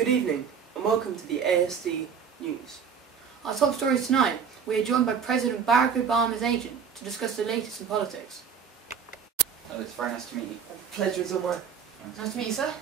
Good evening and welcome to the ASD News. Our top stories tonight, we are joined by President Barack Obama's agent to discuss the latest in politics. Oh, it's very nice to meet you. Pleasure is all mine. Nice to meet you, sir.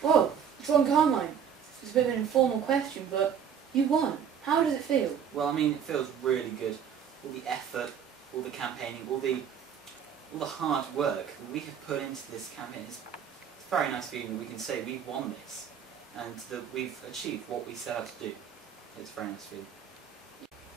Well, John Carmine, it's a bit of an informal question, but you won. How does it feel? Well, I mean, it feels really good. All the effort, all the campaigning, all the all the hard work that we have put into this campaign. It's, it's a very nice feeling that we can say we've won this and that we've achieved what we set out to do. It's a very nice feeling.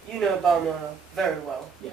You know Obama very well. Yeah.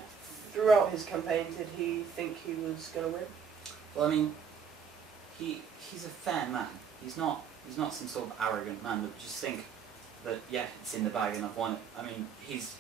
Throughout his campaign, did he think he was going to win? Well, I mean, he he's a fair man. He's not he's not some sort of arrogant man that just think that yeah, it's in the bag and I've won it. I mean, he's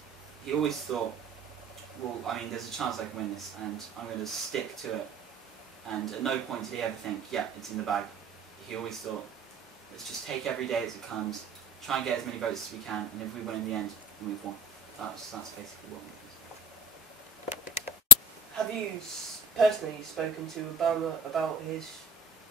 he always thought, well, I mean, there's a chance I can win this, and I'm going to stick to it. And at no point did he ever think, yeah, it's in the bag. He always thought, let's just take every day as it comes, try and get as many votes as we can, and if we win in the end, then we've won. That's that's basically what it is. Have you personally spoken to Obama about his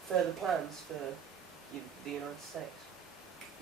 further plans for the United States?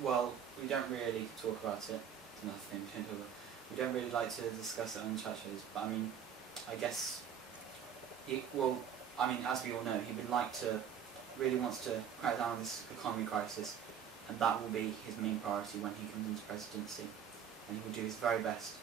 Well, we don't really talk about it. It's another thing we don't talk about. We don't really like to discuss it on chat shows, but I mean, I guess, it, well, I mean, as we all know, he would like to, really wants to crack down on this economy crisis, and that will be his main priority when he comes into presidency. And he will do his very best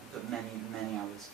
and put many, many hours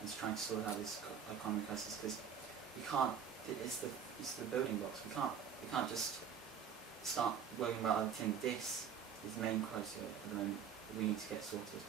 into trying to sort out this co- economy crisis, because we can't, it- it's the, it's the building blocks. We can't, we can't just start worrying about other things. This is the main criteria at the moment that we need to get sorted,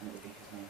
and it will be his main.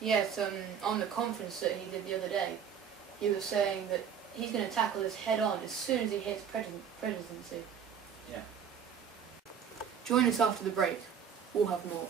Yes, um, on the conference that he did the other day, he was saying that he's going to tackle this head on as soon as he hits presidency. Yeah. Join us after the break. We'll have more.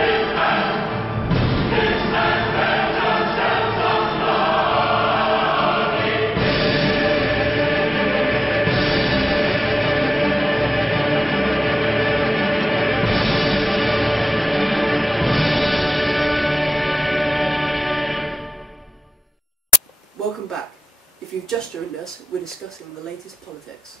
If you've just joined us, we're discussing the latest politics.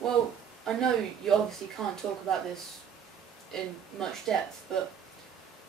Well, I know you obviously can't talk about this in much depth, but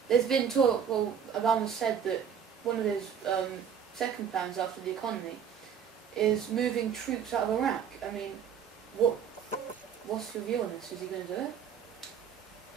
there's been talk, well, Obama said that one of his um, second plans after the economy is moving troops out of Iraq. I mean, what what's your view on this? Is he going to do it?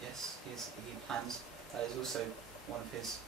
Yes, he's, he plans. That is also one of his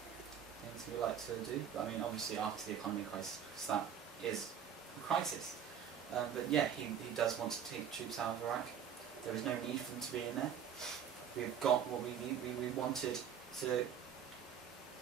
things we like to do. But I mean, obviously after the economy crisis, because that is a crisis. Um, but yeah, he, he does want to take troops out of Iraq. There is no need for them to be in there. We've got what we need. We, we wanted to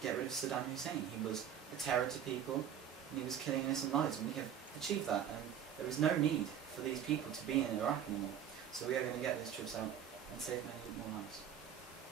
get rid of Saddam Hussein. He was a terror to people, and he was killing innocent lives, and we have achieved that. And there is no need for these people to be in Iraq anymore. So we are going to get these troops out and save many more lives.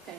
Okay.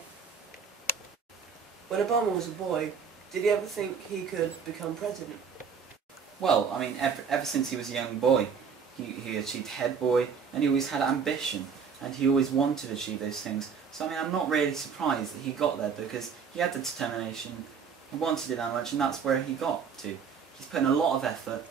When Obama was a boy, did he ever think he could become president? Well, I mean, ever, ever since he was a young boy, he, he achieved head boy, and he always had ambition, and he always wanted to achieve those things. So, I mean, I'm not really surprised that he got there, because he had the determination, he wanted it that much, and that's where he got to. He's put in a lot of effort,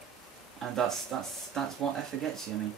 and that's, that's, that's what effort gets you, I mean,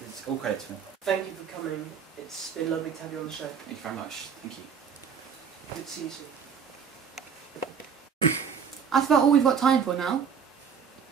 it's all credit to him. Thank you for coming. It's been lovely to have you on the show. Thank you very much. Thank you. Good to see you soon. That's about all we've got time for now.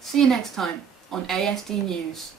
See you next time on ASD News.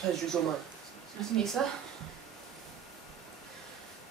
Pleasure is all mine. Nice to meet you, sir.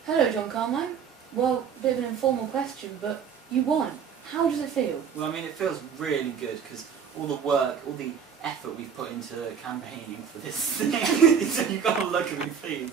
Hello, John Carmine. Well, a bit of an informal question, but you won. How does it feel? Well, I mean, it feels really good because all the work, all the effort we've put into campaigning for this thing. so you've got to look at me, please.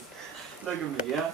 Look at me, yeah?